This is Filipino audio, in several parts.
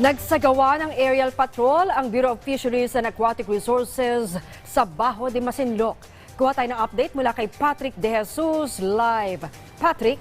Nagsagawa ng aerial patrol ang Bureau of Fisheries and Aquatic Resources sa Bajo de Masinloc. Kuha tayo ng update mula kay Patrick De Jesus live. Patrick?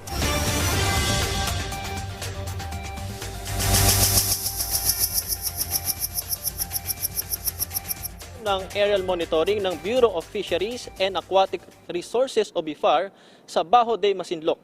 ng aerial monitoring ng Bureau of Fisheries and Aquatic Resources o BIFAR sa Bajo de Masinloc.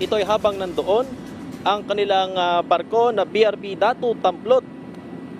Ito ay habang nandoon ang kanilang ah, barko na BRB Datu Tamplot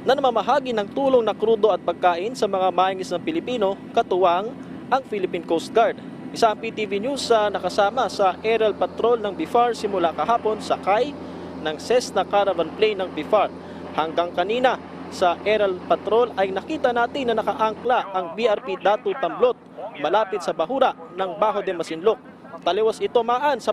na namamahagi ng tulong na krudo at pagkain sa mga maingis ng Pilipino katuwang ang Philippine Coast Guard. Isa ang PTV News sa nakasama sa aerial patrol ng BIFAR simula kahapon sa Kai ng Cessna Caravan Plane ng BIFAR. Hanggang kanina sa aerial patrol ay nakita natin na nakaangkla ang BRP Datu Tamblot malapit sa bahura ng Bajo de Masinloc. Taliwas ito maan sa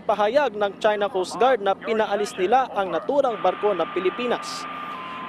pahayag ng China Coast Guard na pinaalis nila ang naturang barko ng Pilipinas.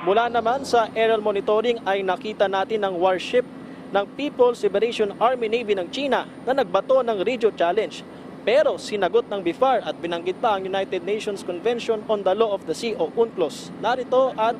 Mula naman sa aerial monitoring ay nakita natin ang warship ng People's Liberation Army Navy ng China na nagbato ng Radio Challenge. Pero sinagot ng BIFAR at binanggit pa ang United Nations Convention on the Law of the Sea o UNCLOS. Narito at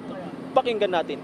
pakinggan natin.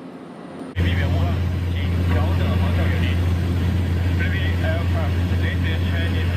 菲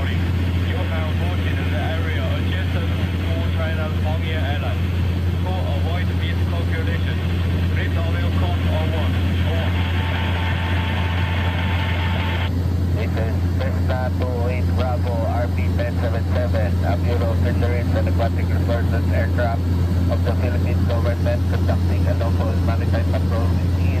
RP-1077, a Bureau of Fisheries and Aquatic Resources aircraft of the Philippine government conducting a local maritime patrol within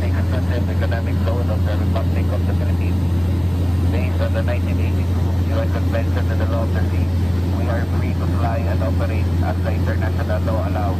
the exclusive economic zone of the Republic of the Philippines. Based on the 1982 U.S. Convention on the Law of the Sea, we are free to fly and operate as the international law allows.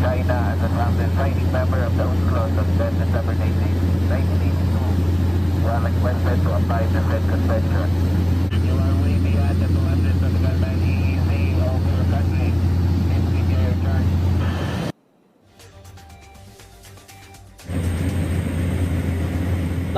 China, as a founding signing member of the UNCLOS on 10 December 1982, you are requested to abide the said convention.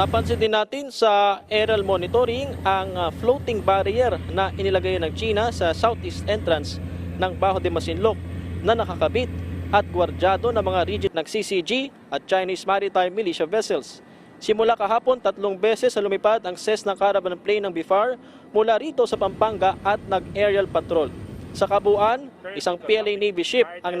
Napansin din natin sa aerial monitoring ang ah, floating barrier na inilagay ng China sa southeast entrance ng Bajo de Masinloc na nakakabit at gwardyado ng mga rigid ng CCG at Chinese Maritime Militia vessels. Simula kahapon, tatlong beses sa lumipad ang Cessna Caravan plane ng BIFAR mula rito sa Pampanga at nag-aerial patrol. Sa kabuuan, isang PLA Navy ship ang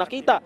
nakita,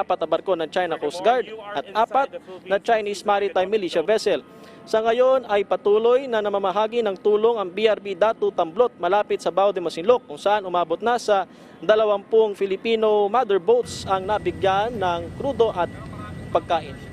apat na barko ng China Coast Guard at apat na Chinese Maritime Militia vessel. Sa ngayon ay patuloy na namamahagi ng tulong ang BRB Datu Tamblot malapit sa Bao de Masinloc kung saan umabot na sa 20 Filipino mother boats ang nabigyan ng krudo at pagkain.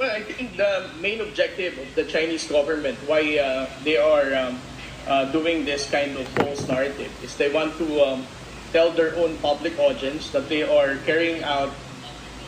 Well, I think the main objective of the Chinese government, why uh, they are um, uh, doing this kind of false narrative, is they want to um, tell their own public audience that they are carrying out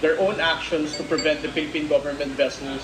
their own actions to prevent the Philippine government vessels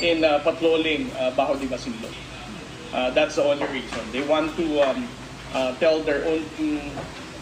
in uh, patrolling uh, Bajo de Masinloc. Uh, that's the only reason. They want to um, uh, tell their own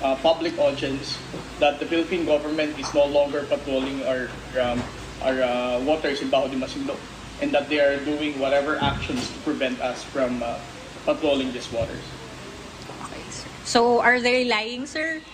uh, public audience that the Philippine government is no longer patrolling our um, our uh, waters in Bajo de Masinloc and that they are doing whatever actions to prevent us from uh, patrolling these waters. So, are they lying, sir?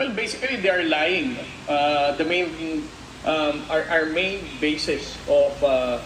Well, basically, they are lying. Uh, the main, um, our, our main basis of uh,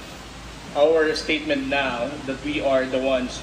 our statement now that we are the ones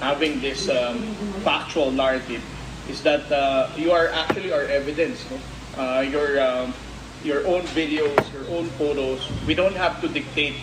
having this um, factual narrative is that uh, you are actually our evidence. No? Uh, your um, your own videos, your own photos. We don't have to dictate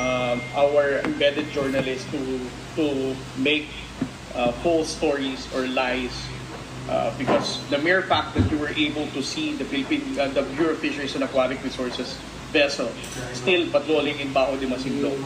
um, our embedded journalists to to make uh, false stories or lies uh, because the mere fact that you were able to see the Philippine, uh, the Bureau of Fisheries and Aquatic Resources vessel still patrolling in Bajo de Masinloc,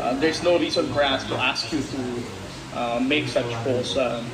uh, there's no reason for us to ask you to uh, make such false um,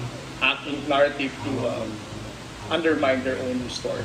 act- narrative to um, undermine their own story.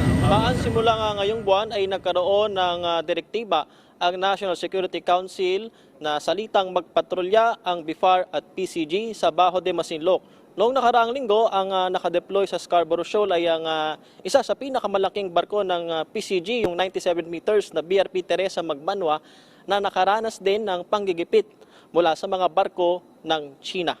Maan simula nga ngayong buwan ay nagkaroon ng ah, direktiba ang National Security Council na salitang magpatrolya ang BIFAR at PCG sa Bajo de Masinloc. Noong nakaraang linggo, ang ah, nakadeploy sa Scarborough Shoal ay ang ah, isa sa pinakamalaking barko ng ah, PCG, yung 97 meters na BRP Teresa Magmanwa, na nakaranas din ng panggigipit mula sa mga barko ng China.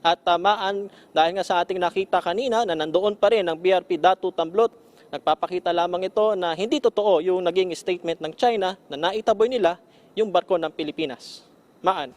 At tamaan dahil nga sa ating nakita kanina na nandoon pa rin ang BRP Datu Tamblot, nagpapakita lamang ito na hindi totoo yung naging statement ng China na naitaboy nila yung barko ng Pilipinas. Maan.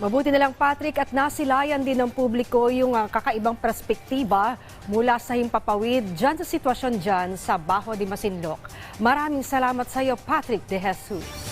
Mabuti na lang Patrick at nasilayan din ng publiko yung ah, kakaibang perspektiba mula sa himpapawid dyan sa sitwasyon dyan sa Baho de Masinloc. Maraming salamat sa iyo Patrick De Jesus.